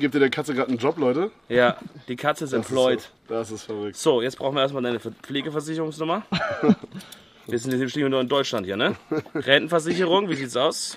gebt ihr der Katze gerade einen Job, Leute? Ja, die Katze ist Das employed. Ist so, das ist verrückt. So, jetzt brauchen wir erstmal deine Ver- Pflegeversicherungsnummer. Wir sind jetzt wir nur in Deutschland hier, ne? Rentenversicherung, wie sieht's aus?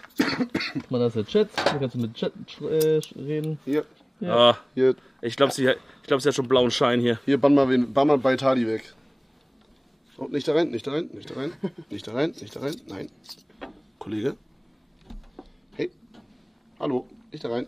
Man das ist der Chat, da kannst du mit Chat äh, reden. Hier, Ah, hier, ich glaube, sie, ich glaub, sie hat schon blauen Schein hier. hier, bann mal, wen, bann mal bei Tali weg. Oh, nicht da rein, nicht da rein, nicht da rein, nicht da rein, nicht da rein, nein. Kollege? Hey, hallo, nicht da rein.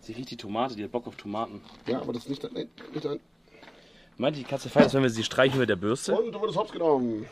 Sie riecht die Tomate, die hat Bock auf Tomaten. Ja, aber das ist nicht da, nein, nicht da rein. Meint die Katze feiert es, wenn wir sie streichen mit der Bürste? Und du wurdest hops genommen.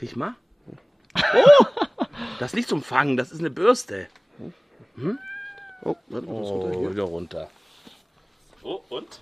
Riech mal. Oh! Das ist nicht zum Fangen, das ist eine Bürste. Oh, warte, du bist Oh, runter hier. wieder runter. Oh, und?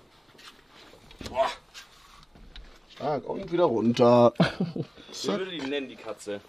Stark, und wieder runter. Wie würde die nennen, die Katze?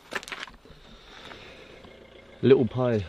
Leopai.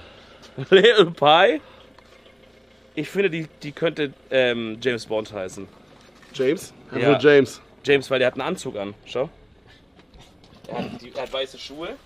Little Pie? Ich finde, die, die könnte ähm, James Bond heißen. James? Ja. Ja. James. James, weil der hat einen Anzug an. Schau. Er hat, die, er hat weiße Schuhe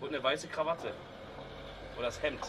und eine weiße Krawatte. Oder das Hemd.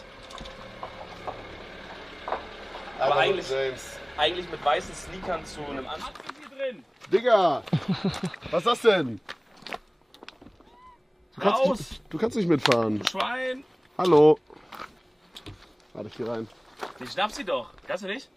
Aber eigentlich, James. eigentlich mit weißen Sneakern zu einem Anzug. Was ist hier drin? Digga! Was ist das denn? Du kannst, Raus! nicht, du kannst nicht mitfahren. Schwein! Hallo. Warte, ich geh rein. Ich schnapp sie doch. Kannst du nicht?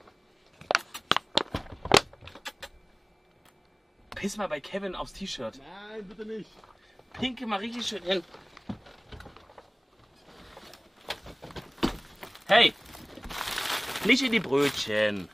Piss mal bei Kevin aufs T-Shirt. Nein, bitte nicht. Pinke mal richtig schön hin. Hey! Nicht in die Brötchen.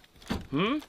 Hm?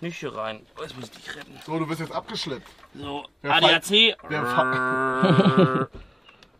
Nicht hier rein. Oh, jetzt muss ich dich retten. So, du wirst jetzt abgeschleppt. So, Wer ADAC. Der Fa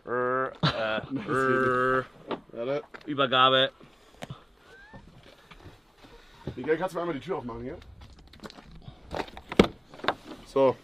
äh, äh. Übergabe. Miguel, kannst du mir einmal die Tür aufmachen hier? So.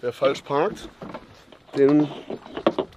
Wer falsch parkt, den,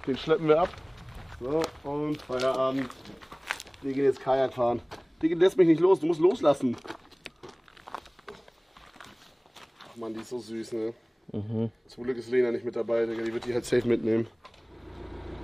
den schleppen wir ab. So, und Feierabend. Wir gehen jetzt Kajak fahren. Digga, lässt mich nicht los, du musst loslassen. Ach man, die ist so süß, ne? Zum Glück ist Lena nicht mit dabei, Digga. Die wird die halt safe mitnehmen.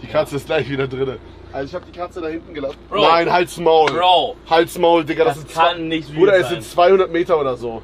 Die Katze ist gleich wieder drin. Also ich habe die Katze da hinten gelassen. Bro. Nein, halt's Maul. Bro, Halt's Maul, Digga. Das, das ist kann nicht süß Bruder, es sein. sind 200 Meter oder so.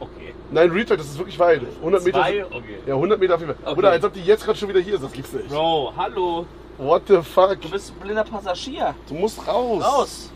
Okay. Nein, Retalk, das ist wirklich weit. 100 Meter. Zwei? Okay. Ja, 100 Meter auf jeden Fall. Okay. Bruder, als ob die jetzt gerade schon wieder hier ist. Das gibt's nicht. Bro, hallo. What the fuck? Du bist ein blinder Passagier. Du musst raus. Raus.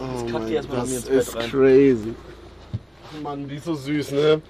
Oh kackt mein die erstmal das bei mir ins Bett ist rein. crazy. Ach Mann, die ist so süß, ne?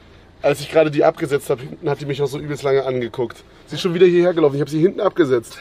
Als ich gerade die abgesetzt habe, hinten hat die mich auch so übelst lange angeguckt. Sie ist schon wieder hierher gelaufen. Ich habe sie hinten abgesetzt.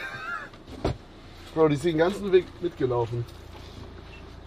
Bro, die ist den ganzen Weg mitgelaufen.